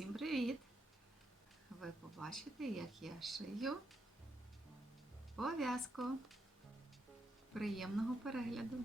Всім привіт! Ви побачите, як я шию пов'язку. Приємного перегляду!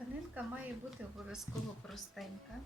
Тканинка має бути обов'язково простенька.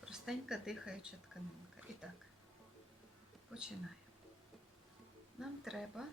Простенька дихаюча тканинка. І так, починаємо. Нам треба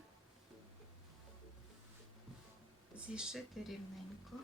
зішити рівненько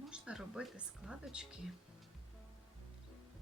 Можна робити складочки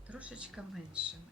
трошечки меншими.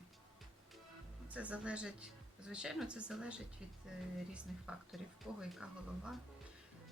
Це залежить, звичайно, це залежить від е, різних факторів, в кого яка голова.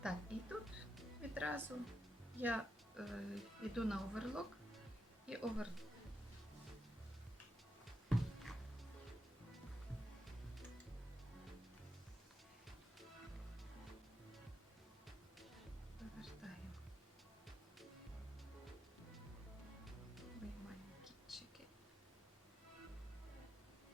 Так, і тут відразу я е, йду на оверлок і оверлок.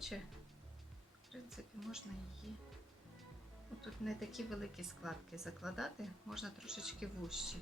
Хоче, в принципі, можна її. Ну, Тут не такі великі складки закладати, можна трошечки вужчі.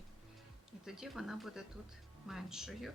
І тоді вона буде тут меншою.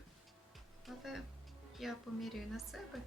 Але я помірюю на себе.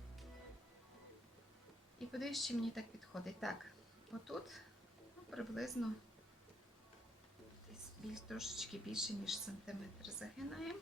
І подивись, чи мені так підходить. Так, отут ну, приблизно десь більш, трошечки більше, ніж сантиметр загинаємо.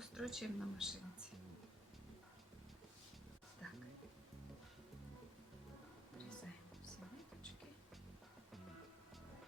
Прострочуємо на машинці. Так. Врізаємо всі ниточки.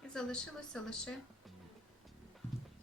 І залишилося лише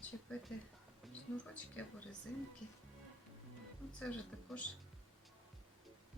чіпити шнурочки або резинки. Ну, це вже також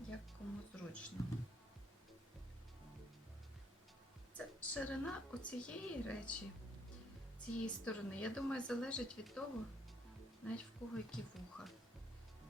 як кому зручно. Це ширина у цієї речі, цієї сторони, я думаю, залежить від того, навіть в кого які вуха.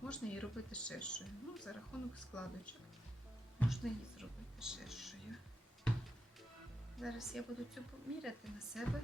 Можна її робити ширшою. Ну, за рахунок складочок. Можна її зробити ширшою. Зараз я буду цю поміряти на себе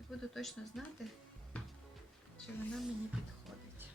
і буду точно знати, чи вона мені підходить.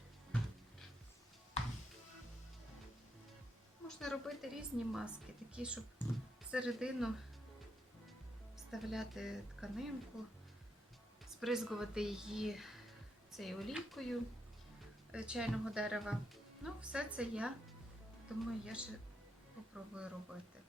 Можна робити різні маски, такі, щоб всередину вставляти тканинку, спризгувати її цією олійкою е, чайного дерева. Ну, все це я, думаю, я ще попробую робити.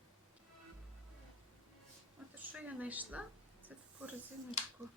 От що я знайшла, це таку резиночку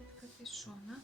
від капішона.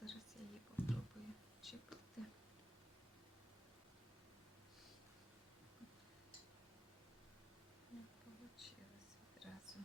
Зараз я її попробую чіпити. Не вийшло відразу.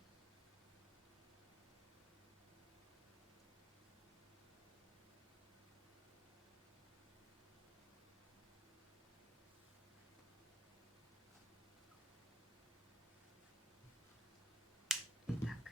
І так,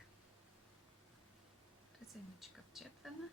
резиночка вчеплена,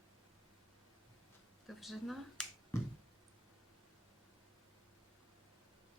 довжина.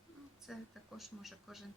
Ну, це також може кожен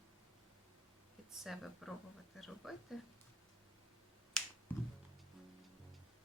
під себе пробувати робити.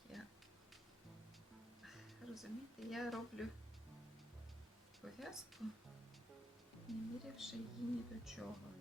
Я розумієте, я роблю пов'язку, не мірявши її ні до чого.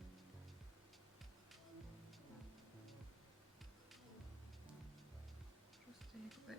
Якби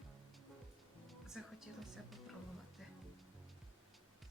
захотілося попробувати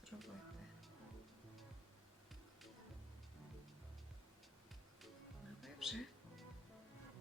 зробити. А ви вже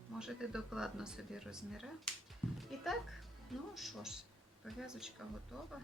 можете докладно собі розміри. І так, ну що ж, пов'язочка готова.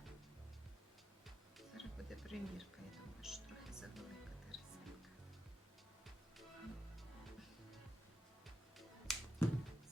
Зараз буде примірка, я думаю, що трохи завелика та резинка.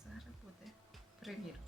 Зараз буде примірочка.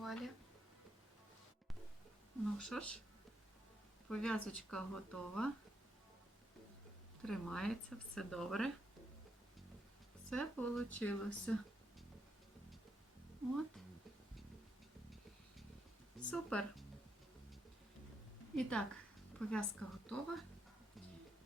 Ж. Ну що ж, пов'язочка готова. Тримається, все добре. Все вийшло. От. Супер. І так, пов'язка готова.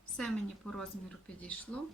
Все мені по розміру підійшло.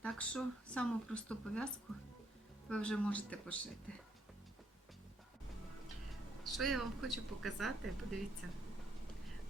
Так що саму просту пов'язку ви вже можете пошити. Що я вам хочу показати? Подивіться.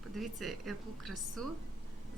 Подивіться, яку красу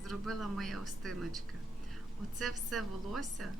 зробила моя остиночка. Оце все волосся,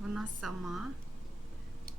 вона сама,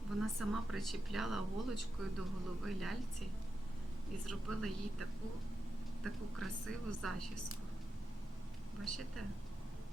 вона сама причіпляла голочкою до голови ляльці і зробила їй таку, таку красиву зачіску. Бачите?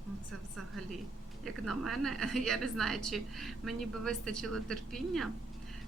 Ну це взагалі, як на мене, я не знаю, чи мені би вистачило терпіння,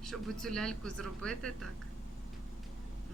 щоб цю ляльку зробити так.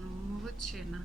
Ну, молодчина.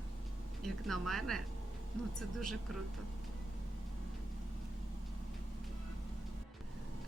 Як на мене, ну це дуже круто.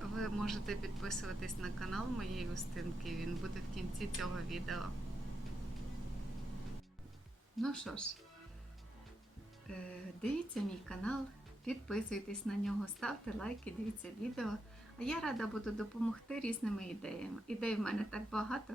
Ви можете підписуватись на канал моєї Устинки, він буде в кінці цього відео. Ну що ж, е, дивіться мій канал, підписуйтесь на нього, ставте лайки, дивіться відео. А я рада буду допомогти різними ідеями. Ідей в мене так багато,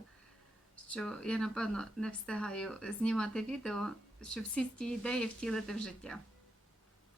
що я, напевно, не встигаю знімати відео, щоб всі ті ідеї втілити в життя.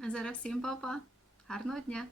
А зараз всім па-па. Гарного дня!